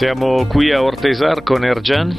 Siamo qui a Ortahisar con Erjan.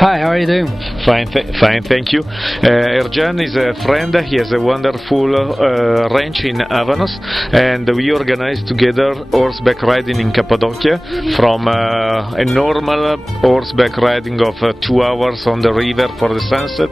Hi, how are you doing? Fine, th- fine, thank you. Uh, Erjan is a friend. He has a wonderful uh, ranch in Avanos, and we organized together horseback riding in Cappadocia from uh, a normal horseback riding of uh, two hours on the river for the sunset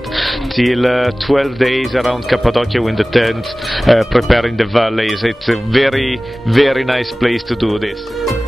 till uh, 12 days around Cappadocia with the tent uh, preparing the valleys. It's a very, very nice place to do this.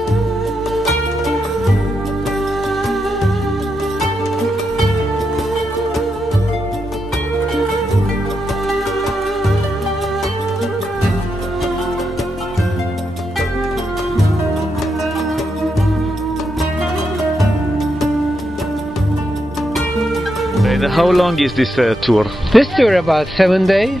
And how long is this uh, tour? This tour about seven day.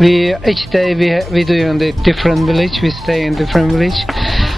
We each day we we doing the different village. We stay in different village,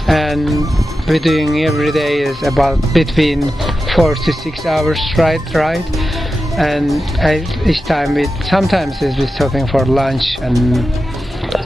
and we doing every day is about between four to six hours ride ride. And each time we sometimes is we stopping for lunch and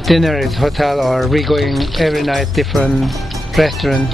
dinner is hotel or we going every night different restaurant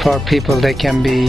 for people they can be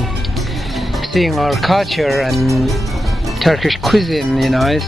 seeing our culture and Turkish cuisine. You know, is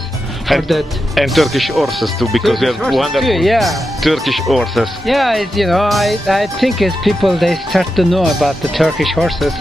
for And- that. And Turkish horses too, because you have wonderful too, yeah. Turkish horses. Yeah, it's, you know, I, I think as people they start to know about the Turkish horses,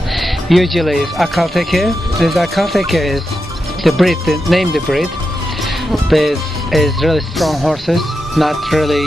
usually it's Akhal-Teke. This Akhal-Teke is the breed, the name the breed. It's, it's really strong horses, not really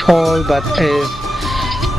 tall, but is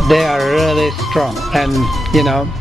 they are really strong. And you know,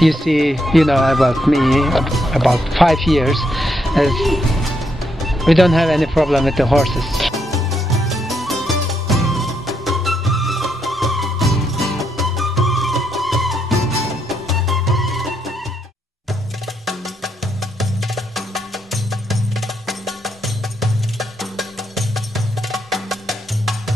you see, you know about me about five years, as we don't have any problem with the horses.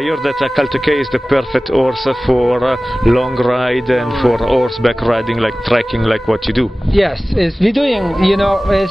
Heard that Akhal-Teke is the perfect horse for uh, long ride and for horseback riding, like trekking, like what you do. Yes, is we doing you know is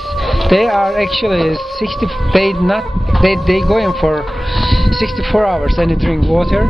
they are actually 60 they not they they going for 64 hours and they drink water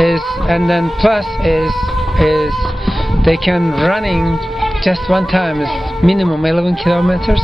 is and then plus is is they can running just one time is minimum 11 kilometers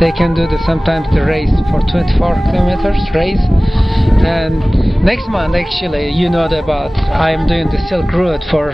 they can do the sometimes the race for 24 kilometers race. And next month actually you know about i'm doing the silk route for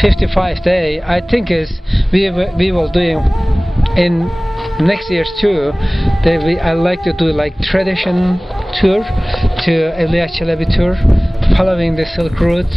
55 day. I think is we we will doing in next years too they we, i like to do like tradition tour to Evliya Çelebi tour. Following the silk route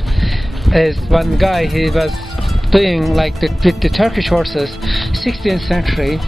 as one guy he was doing like the, with the turkish horses 16th century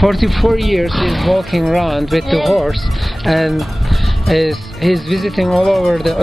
44 years is walking around with the horse and is he's visiting all over the,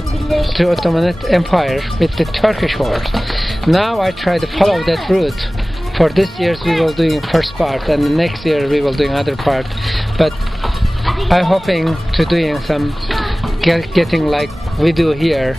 the Ottoman Empire with the Turkish horse. Now I try to follow that route. For this year's we will doing first part, and the next year we will doing other part. But I'm hoping to doing some get, getting like we do here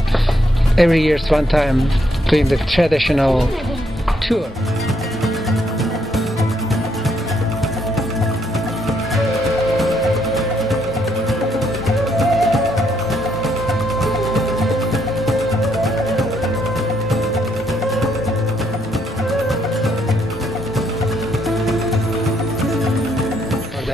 every year's one time doing the traditional tour.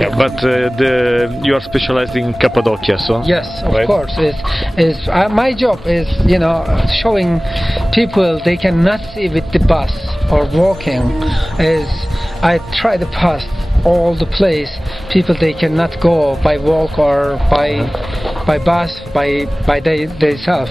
Yeah, but uh, the, you are specialized in Cappadocia, so? Yes, of Right. course. Is is uh, my job is you know showing people they cannot see with the bus or walking. Is I try to pass all the place. People they cannot go by walk or by by bus by by they themselves.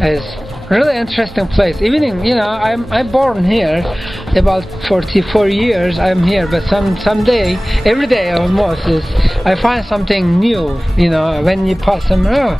Is really interesting place. Even in, you know, I'm I'm born here, about 44 years I'm here, but some someday, every day almost is I find something new. You know, when you pass them, oh,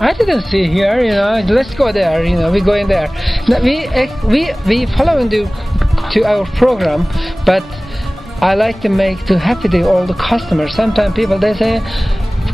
I didn't see here. You know, let's go there. You know, we go in there. Now, we eh, we we following the to our program, but I like to make to happy the, all the customers. Sometimes people they say,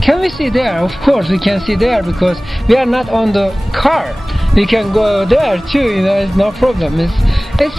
can we see there? Of course we can see there because we are not on the car. We can go there too. You know, it's no problem. It's it's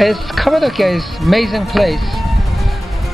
it's Cappadocia is amazing place.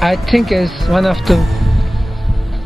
I think it's one of the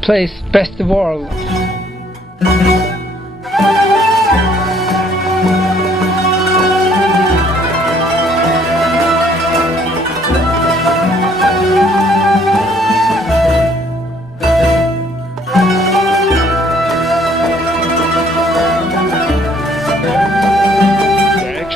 place best world.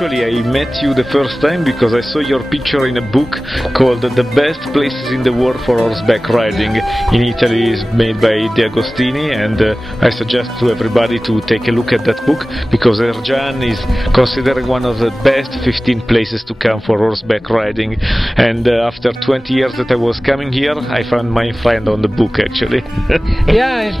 Actually, I met you the first time because I saw your picture in a book called The Best Places in the World for Horseback Riding in Italy is made by De Agostini and uh, I suggest to everybody to take a look at that book because Erjan is considered one of the best 15 places to come for horseback riding and uh, after 20 years that I was coming here I found my friend on the book actually. yeah,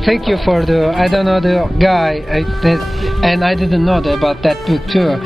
thank you for the. I don't know the guy, I, that, and I didn't know about that book too.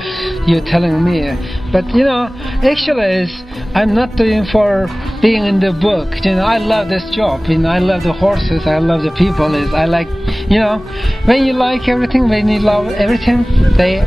You're telling me, but you know, actually, is I'm not doing for being in the book. You know, I love this job. You know, I love the horses. I love the people. Is I like, you know, when you like everything, when you love everything, they.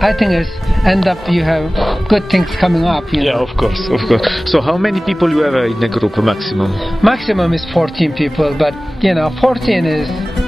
I think it's end up you have good things coming up. You yeah, know. of course, of course. So how many people you have in a group maximum? Maximum is 14 people, but you know, 14 is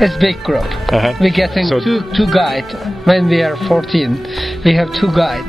it's big group. Uh-huh. We're getting So- two two guide when we are 14. We have two guide.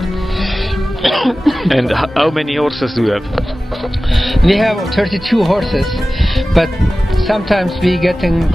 And how many horses do you have? We have 32 horses, but sometimes we getting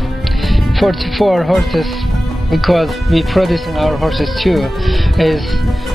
44 horses because we producing our horses too. Is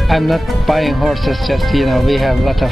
I'm not buying horses. Just you know, we have a lot of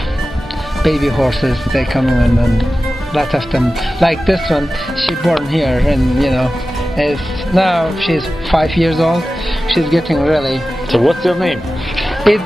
baby horses. They come in and, and lot of them. Like this one, she born here, and you know, is now she's five years old. She's getting really So what's your name? it,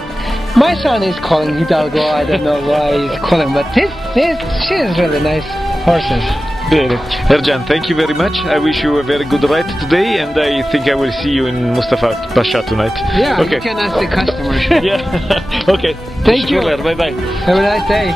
my son is calling Hidalgo. I don't know why he's calling, but his, his, she is really nice horses. Bene. Erjan, thank you very much. I wish you a very good ride today, and I think I will see you in Mustafa Pasha tonight. Yeah, Okay. you can ask the customers. Yeah. okay. Thank you. Bye bye. Have a nice day.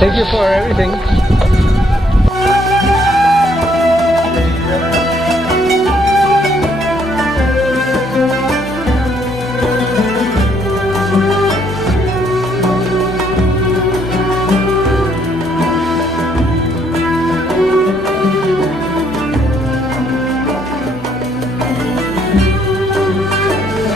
Thank you for everything.